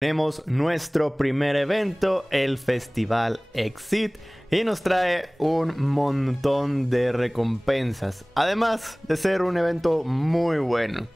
Tenemos nuestro primer evento, el Festival Exit, y nos trae un montón de recompensas, además de ser un evento muy bueno.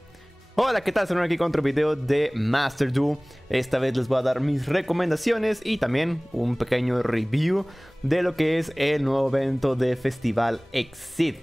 Hola, ¿qué tal? Soy aquí con otro video de Master Duel. Esta vez les voy a dar mis recomendaciones y también un pequeño review de lo que es el nuevo evento de Festival Exit.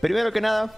Primero que nada,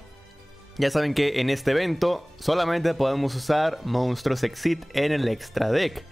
ya saben que en este evento solamente podemos usar monstruos Exit en el extra deck.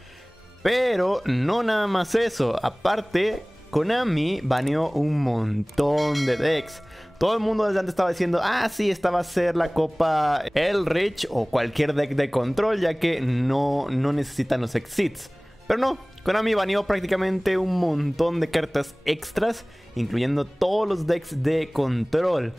Pero no nada más eso, aparte Konami baneó un montón de decks. Todo el mundo desde antes estaba diciendo, ah, sí, esta va a ser la copa Elrich o cualquier deck de control, ya que no, no necesitan los exits. Pero no, Konami baneó prácticamente un montón de cartas extras, incluyendo todos los decks de control.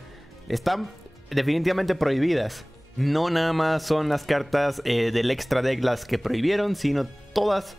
Están definitivamente prohibidas. No nada más son las cartas eh, del extra deck las que prohibieron, sino todas,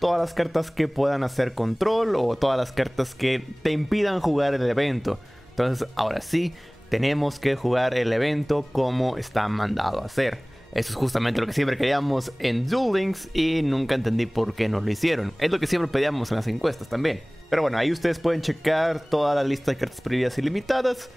todas las cartas que puedan hacer control o todas las cartas que te impidan jugar el evento. Entonces, ahora sí, tenemos que jugar el evento como está mandado a hacer. Eso es justamente lo que siempre queríamos en Duel Links y nunca entendí por qué no lo hicieron. Es lo que siempre pedíamos en las encuestas también. Pero bueno, ahí ustedes pueden checar toda la lista de cartas prohibidas ilimitadas.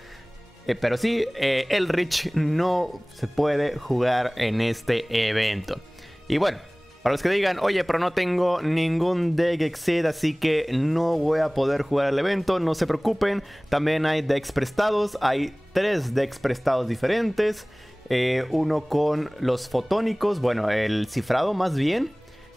Eh, pero sí, eh, el Rich no se puede jugar en este evento. Y bueno, para los que digan, oye, pero no tengo ningún deck Exit, así que no voy a poder jugar el evento, no se preocupen. También hay decks prestados, hay tres decks prestados diferentes. Eh, uno con los fotónicos, bueno, el cifrado más bien.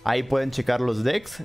Ahí pueden checar los decks.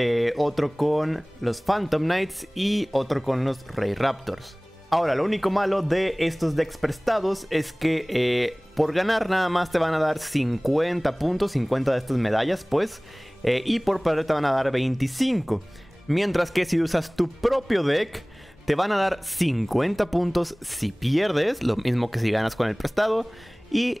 otro con los Phantom Knights y otro con los Ray Raptors. Ahora, lo único malo de estos decks prestados es que eh, por ganar nada más te van a dar 50 puntos, 50 de estas medallas, pues. Eh, y por perder te van a dar 25. Mientras que si usas tu propio deck, te van a dar 50 puntos si pierdes, lo mismo que si ganas con el prestado, y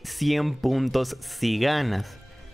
100 puntos si ganas.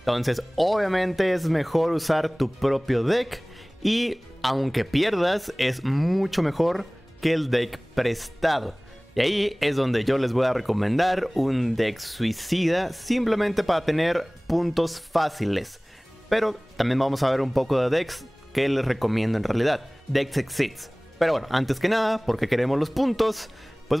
Entonces, obviamente es mejor usar tu propio deck y aunque pierdas, es mucho mejor el deck prestado. Y ahí es donde yo les voy a recomendar un deck suicida simplemente para tener puntos fáciles. Pero también vamos a ver un poco de decks que les recomiendo en realidad. Decks Exits. Pero bueno, antes que nada, porque queremos los puntos, pues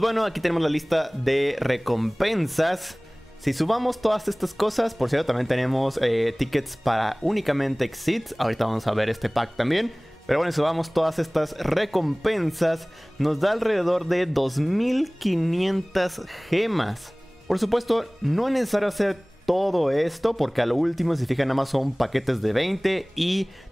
bueno, aquí tenemos la lista de recompensas. Si subamos todas estas cosas, por cierto, también tenemos eh, tickets para únicamente Exits. Ahorita vamos a ver este pack también. Pero bueno, si vamos todas estas recompensas, nos da alrededor de 2500 gemas. Por supuesto, no es necesario hacer todo esto, porque a lo último, si fijan, nada más son paquetes de 20 y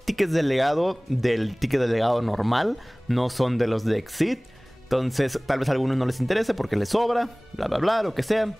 tickets de legado del ticket de legado normal, no son de los de Exit. Entonces, tal vez a algunos no les interese porque les sobra, bla, bla, bla, lo que sea.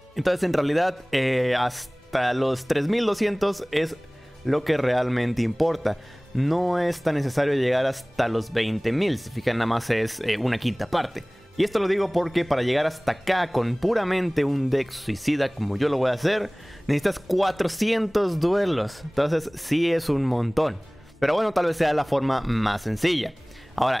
Entonces, en realidad, eh, hasta los 3200 es lo que realmente importa no es tan necesario llegar hasta los 20.000. Si fijan, nada más es eh, una quinta parte. Y esto lo digo porque para llegar hasta acá con puramente un deck suicida como yo lo voy a hacer, necesitas 400 duelos. Entonces sí es un montón. Pero bueno, tal vez sea la forma más sencilla. Ahora,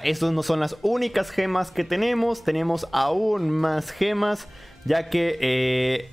estas no son las únicas gemas que tenemos. Tenemos aún más gemas, ya que eh,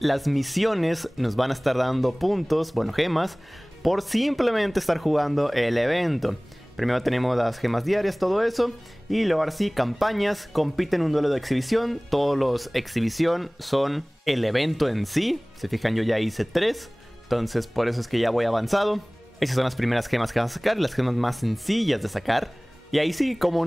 las misiones nos van a estar dando puntos, bueno, gemas, por simplemente estar jugando el evento. Primero tenemos las gemas diarias, todo eso. Y luego ahora sí, campañas. Compiten un duelo de exhibición. Todos los exhibición son el evento en sí. Se fijan, yo ya hice tres. Entonces por eso es que ya voy avanzado. Esas son las primeras gemas que vas a sacar. Las gemas más sencillas de sacar. Y ahí sí, como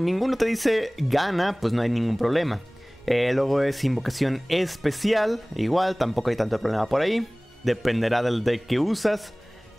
ninguno te dice gana, pues no hay ningún problema. Eh, luego es invocación especial. Igual, tampoco hay tanto problema por ahí. Dependerá del deck que usas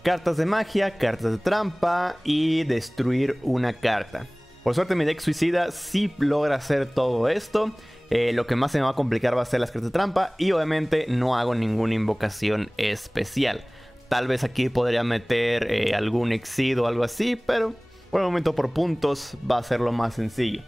cartas de magia, cartas de trampa y destruir una carta. Por suerte mi deck suicida sí logra hacer todo esto. Eh, lo que más se me va a complicar va a ser las cartas de trampa y obviamente no hago ninguna invocación especial. Tal vez aquí podría meter eh, algún exid o algo así, pero por el momento por puntos va a ser lo más sencillo.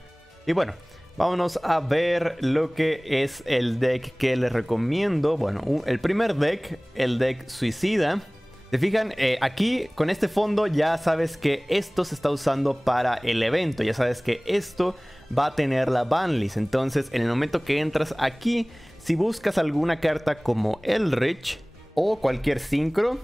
Y bueno, vámonos a ver lo que es el deck que les recomiendo. Bueno, el primer deck, el deck suicida. ¿Se fijan? Eh, aquí con este fondo ya sabes que esto se está usando para el evento. Ya sabes que esto va a tener la banlist. Entonces en el momento que entras aquí, si buscas alguna carta como Elrich o cualquier sincro,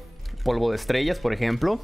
polvo de estrellas por ejemplo,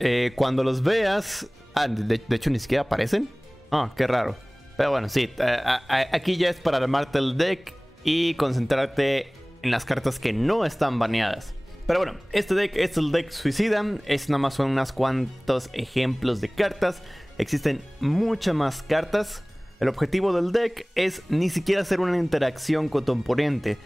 eh, cuando los veas... Ah, de, hecho ni siquiera aparecen. Ah, qué raro. Pero bueno, sí, eh, aquí ya es para armarte el deck y concentrarte en las cartas que no están baneadas. Pero bueno, este deck es el deck Suicida, es nada más son unos cuantos ejemplos de cartas. Existen muchas más cartas. El objetivo del deck es ni siquiera hacer una interacción con tu oponente.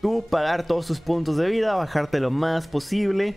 Tú pagar todos tus puntos de vida, bajarte lo más posible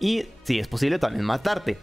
y si es posible también matarte.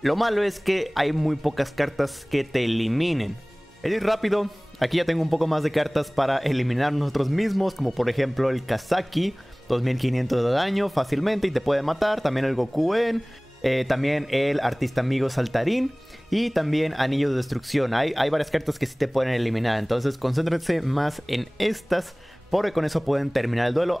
Lo malo es que hay muy pocas cartas que te eliminen. Es ir rápido, aquí ya tengo un poco más de cartas para eliminar nosotros mismos, como por ejemplo el Kazaki, 2500 de daño fácilmente y te puede matar, también el Goku En, eh, también el artista amigo Saltarín y también Anillo de Destrucción. Hay, hay varias cartas que sí te pueden eliminar, entonces concéntrense más en estas porque con eso pueden terminar el duelo,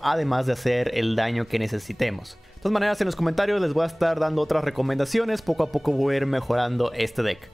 además de hacer el daño que necesitemos. De todas maneras, en los comentarios les voy a estar dando otras recomendaciones, poco a poco voy a ir mejorando este deck.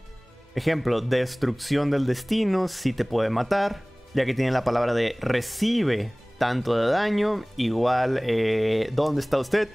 Ejemplo, Destrucción del Destino, si te puede matar, ya que tiene la palabra de recibe tanto de daño, igual, eh, ¿dónde está usted?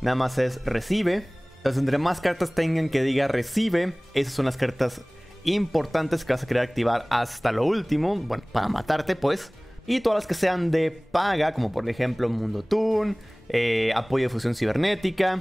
Nada más es recibe. Entonces, entre más cartas tengan que diga recibe, esas son las cartas importantes que vas a querer activar hasta lo último, bueno, para matarte pues. Y todas las que sean de paga, como por ejemplo Mundo Toon, eh, apoyo de fusión cibernética.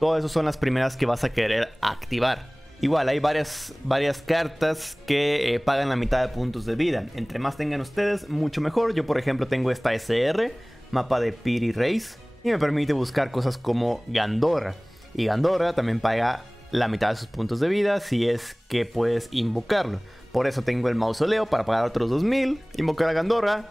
Todas esas son las primeras que vas a querer activar. Igual, hay varias, varias cartas que eh, pagan la mitad de puntos de vida. Entre más tengan ustedes, mucho mejor. Yo, por ejemplo, tengo esta SR, mapa de Piri Race, y me permite buscar cosas como Gandorra. Y Gandorra también paga la mitad de sus puntos de vida si es que puedes invocarlo. Por eso tengo el mausoleo para pagar otros 2000, invocar a Gandorra,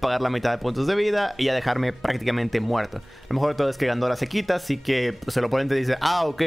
pagar la mitad de puntos de vida y ya dejarme prácticamente muerto. Lo mejor de todo es que Gandora se quita, así que pues, el oponente dice, ah, ok,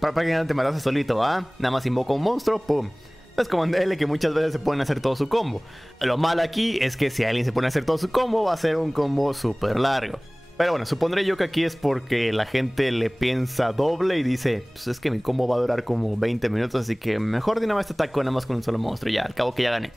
prácticamente te mataste solito, ¿ah? Nada más invoco un monstruo, pum. Es como en DL que muchas veces se pueden hacer todo su combo. Lo malo aquí es que si alguien se pone a hacer todo su combo, va a ser un combo súper largo. Pero bueno, supondré yo que aquí es porque la gente le piensa doble y dice, pues es que mi combo va a durar como 20 minutos, así que mejor de una vez te ataco nada más con un solo monstruo ya, al cabo que ya gané.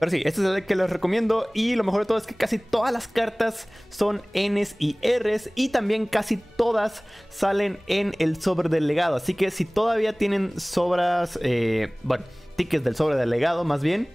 Pero sí, este es el que les recomiendo y lo mejor de todo es que casi todas las cartas son Ns y Rs y también casi todas salen en el sobre del legado. Así que si todavía tienen sobras, eh, bueno, tickets del sobre del legado más bien,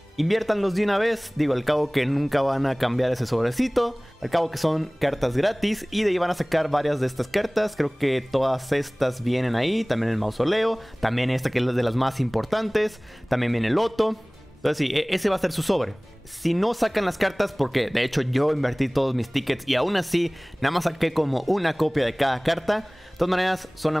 inviértanlos de una vez. Digo, al cabo que nunca van a cambiar ese sobrecito. Al cabo que son cartas gratis y de ahí van a sacar varias de estas cartas. Creo que todas estas vienen ahí. También el mausoleo. También esta que es de las más importantes. También viene el loto. Entonces sí, e-, ese va a ser su sobre. Si no sacan las cartas, porque de hecho yo invertí todos mis tickets y aún así nada más saqué como una copia de cada carta. De todas maneras, son nada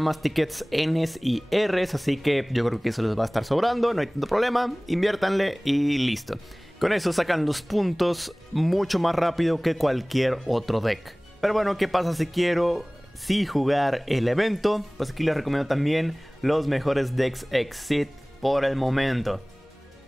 más tickets Ns y Rs, así que yo creo que eso les va a estar sobrando, no hay tanto problema. Inviértanle y listo. Con eso sacan los puntos mucho más rápido que cualquier otro deck. Pero bueno, ¿qué pasa si quiero sí jugar el evento? Pues aquí les recomiendo también los mejores decks Exit por el momento.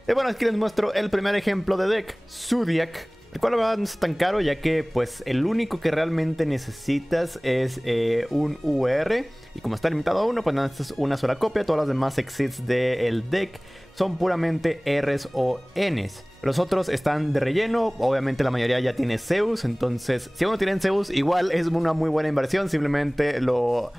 Y bueno, aquí les muestro el primer ejemplo de deck, Zodiac. El cual no es tan caro ya que pues el único que realmente necesitas es eh, un UR. Y como está limitado a uno, pues nada, es una sola copia. Todas las demás exits del deck son puramente Rs o Ns. Los otros están de relleno, obviamente la mayoría ya tiene Zeus, entonces si uno tiene Zeus igual es una muy buena inversión, simplemente lo,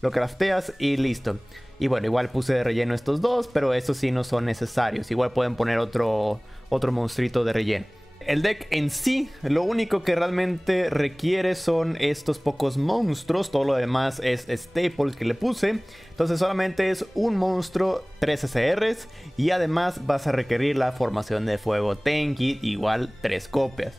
lo crafteas y listo. Y bueno, igual puse de relleno estos dos, pero estos sí no son necesarios. Igual pueden poner otro, otro monstruito de relleno. El deck en sí, lo único que realmente requiere son estos pocos monstruos. Todo lo demás es staples que le puse. Entonces solamente es un monstruo, 3 SRs. Y además vas a requerir la formación de fuego Tenki, igual 3 copias.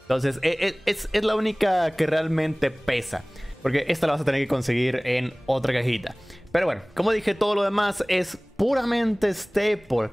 Entonces e, e, es, es la única que realmente pesa. Porque esta la vas a tener que conseguir en otra cajita. Pero bueno, como dije, todo lo demás es puramente staple.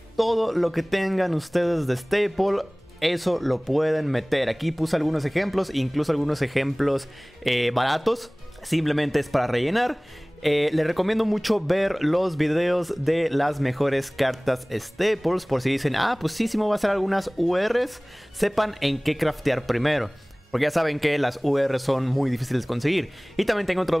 Todo lo que tengan ustedes de staple, eso lo pueden meter. Aquí puse algunos ejemplos, incluso algunos ejemplos eh, baratos. Simplemente es para rellenar. Eh, les recomiendo mucho ver los videos de las mejores cartas staples. Por si dicen, ah, pues sí, sí me va a hacer algunas URs. Sepan en qué craftear primero. Porque ya saben que las UR son muy difíciles de conseguir. Y también tengo otro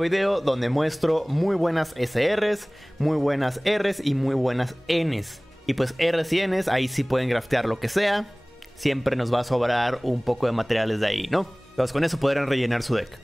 video donde muestro muy buenas SRs, muy buenas Rs y muy buenas Ns. Y pues Rs y Ns, ahí sí pueden craftear lo que sea. Siempre nos va a sobrar un poco de materiales de ahí, ¿no? Entonces con eso podrán rellenar su deck.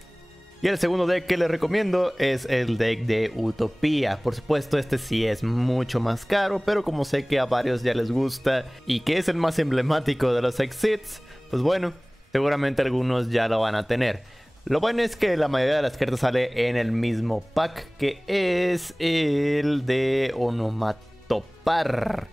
Y el segundo deck que les recomiendo es el deck de Utopía. Por supuesto, este sí es mucho más caro, pero como sé que a varios ya les gusta y que es el más emblemático de los Exits, pues bueno, seguramente algunos ya lo van a tener. Lo bueno es que la mayoría de las cartas sale en el mismo pack, que es el de Onomatopar.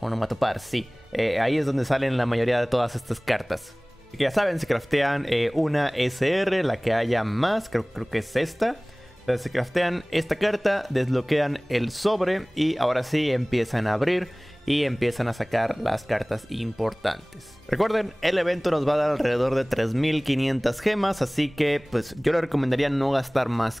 Onomatopar, sí. Eh, ahí es donde salen la mayoría de todas estas cartas ya saben, se craftean eh, una SR, la que haya más, creo, creo que es esta. Entonces se craftean esta carta, desbloquean el sobre y ahora sí empiezan a abrir y empiezan a sacar las cartas importantes. Recuerden, el evento nos va a dar alrededor de 3500 gemas, así que pues yo les recomendaría no gastar más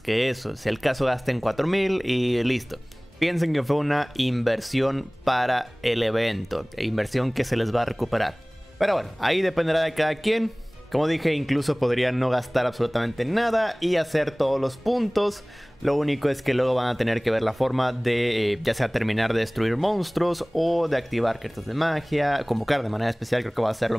que eso. Si el caso gasten 4000 y listo. Piensen que fue una inversión para el evento, inversión que se les va a recuperar. Pero bueno, ahí dependerá de cada quien. Como dije, incluso podrían no gastar absolutamente nada y hacer todos los puntos. Lo único es que luego van a tener que ver la forma de eh, ya sea terminar de destruir monstruos o de activar cartas de magia, convocar de manera especial, creo que va a ser lo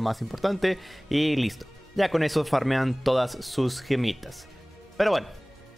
más importante. Y listo. Ya con eso farmean todas sus gemitas. Pero bueno,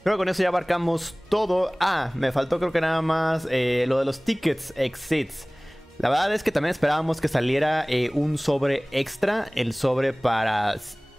creo que con eso ya abarcamos todo. Ah, me faltó creo que nada más eh, lo de los tickets exits. La verdad es que también esperábamos que saliera eh, un sobre extra, el sobre para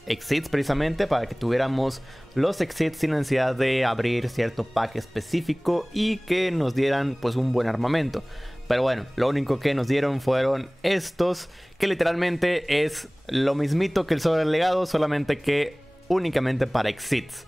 exits precisamente, para que tuviéramos los exits sin necesidad de abrir cierto pack específico y que nos dieran pues un buen armamento. Pero bueno, lo único que nos dieron fueron estos, que literalmente es lo mismito que el sobre legado, solamente que únicamente para exits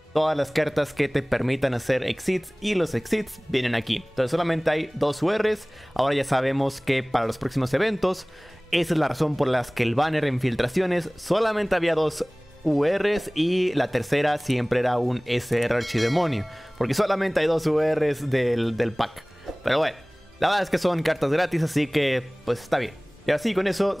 todas las cartas que te permitan hacer exits y los exits vienen aquí. Entonces solamente hay dos URs. Ahora ya sabemos que para los próximos eventos, esa es la razón por la que el banner en filtraciones solamente había dos URs y la tercera siempre era un SR archidemonio. Porque solamente hay dos URs del, del pack. Pero bueno, la verdad es que son cartas gratis, así que pues está bien. Y así con eso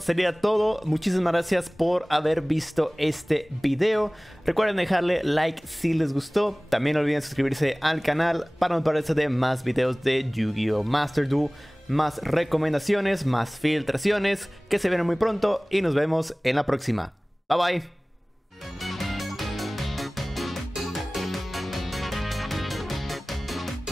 sería todo. Muchísimas gracias por haber visto este video. Recuerden dejarle like si les gustó. También no olviden suscribirse al canal para no perderse de más videos de Yu-Gi-Oh! Master Duel más recomendaciones, más filtraciones que se vienen muy pronto y nos vemos en la próxima. Bye bye.